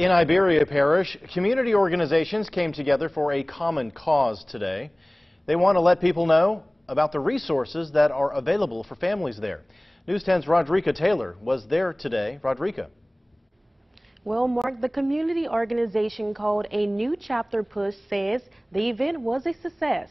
In Iberia Parish, community organizations came together for a common cause today. They want to let people know about the resources that are available for families there. News 10's Rodrika Taylor was there today. Rodrika. Well, Mark, the community organization called A New Chapter Push says the event was a success.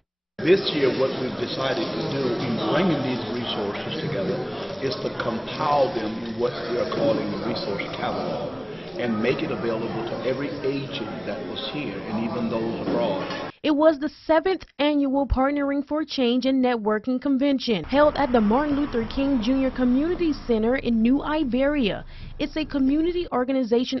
This year, what we've decided to do in bringing these resources together is to compile them in what we are calling the resource catalog and make it available to every agent that was here and even those abroad. It was the seventh annual Partnering for Change and Networking Convention held at the Martin Luther King Jr. Community Center in New Iberia. It's a community organization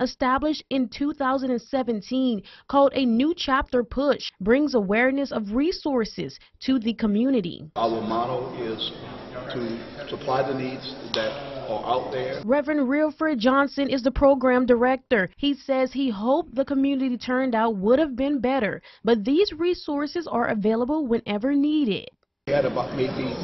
established in 2017 called A New Chapter Push, brings awareness of resources to the community. Our motto is to supply the needs that are out there. Reverend Realford Johnson is the program director. He says he hoped the community turned out would have been better, but these resources are available whenever needed. We had about maybe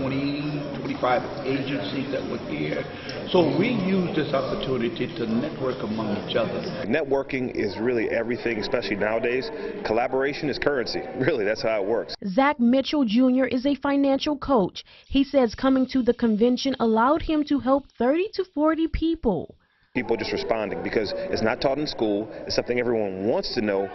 20, 25 agencies that were here. So we used this opportunity to network among each other. Networking is really everything, especially nowadays. Collaboration is currency. Really, that's how it works. Zach Mitchell Jr. is a financial coach. He says coming to the convention allowed him to help 30 to 40 people people just responding because it's not taught in school. It's something everyone wants to know,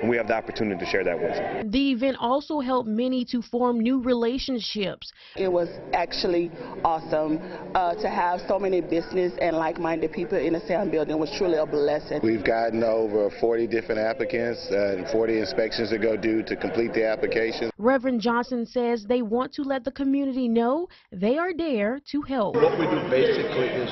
and we have the opportunity to share that with them. The event also helped many to form new relationships. It was actually awesome uh, to have so many business and like-minded people in the sound building. It was truly a blessing. We've gotten over 40 different applicants uh, and 40 inspections to go do to complete the application. Reverend Johnson says they want to let the community know they are there to help. What we do basically is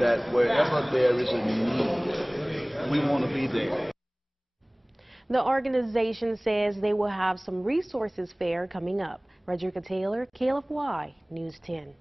that wherever there is a need we want to be there. The organization says they will have some resources fair coming up. Rodrika Taylor, KLFY News 10.